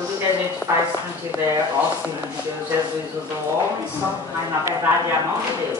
Tudo que a gente faz quando tiver auxílio de Deus, Jesus usa o homem só, mas na verdade é a mão de Deus.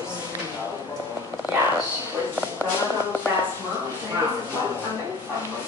Que acha? Pois é, então nós vamos dar as mãos, né? Você pode também, por favor.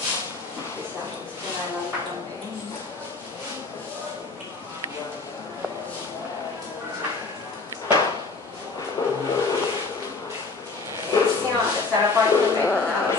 Deixa eu esperar ela também. Senhora, a senhora pode também dar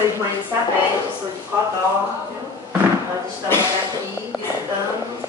sou irmã Elizabeth, sou de Codó. Nós estamos aqui visitando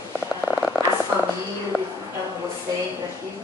as famílias, visitando vocês aqui.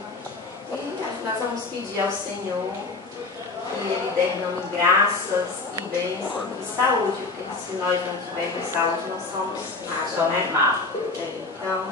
E nós vamos pedir ao Senhor que Ele derrame graças e bênçãos e saúde, porque se nós não tivermos saúde, não somos nada, Somos né? nada. É, Então,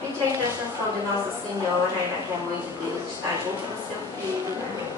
pedir a intercessão de Nossa Senhora, né, que é a Mãe de Deus, está junto do seu filho, né?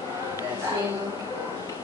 pedindo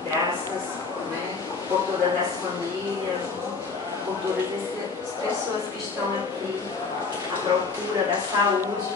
graças né, por todas as famílias, por todas as pessoas que estão aqui à procura da saúde.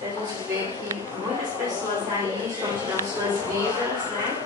A gente vê que muitas pessoas aí estão tirando suas vidas, né?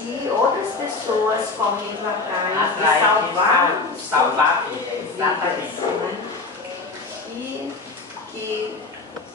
E outras pessoas correndo atrás Atrás de salvar sal- salvar vida, vidas, né? E que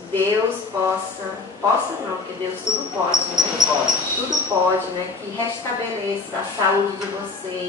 Deus possa, possa não, porque Deus tudo pode, né? Tudo pode, né? Que restabeleça a saúde de vocês,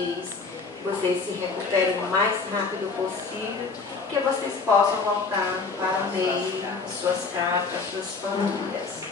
vocês se recuperem o mais rápido possível, que vocês possam voltar para o meio, as suas casas, as suas famílias.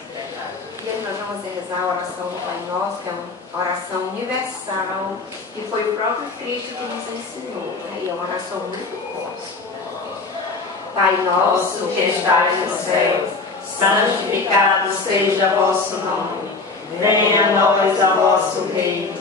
E nós vamos rezar a oração do Pai Nosso, que é uma oração universal, que foi o próprio Cristo que nos ensinou, né? E é uma oração muito forte. Pai nosso que estais no céu, santificado seja vosso nome. Venha a nós o vosso reino.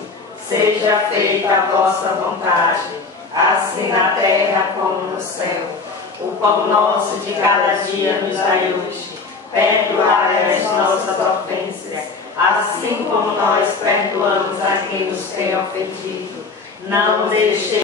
Seja feita a vossa vontade, assim na terra como no céu. O pão nosso de cada dia nos dai hoje. Perdoai as nossas ofensas, assim como nós perdoamos a quem nos tem ofendido. Não deixe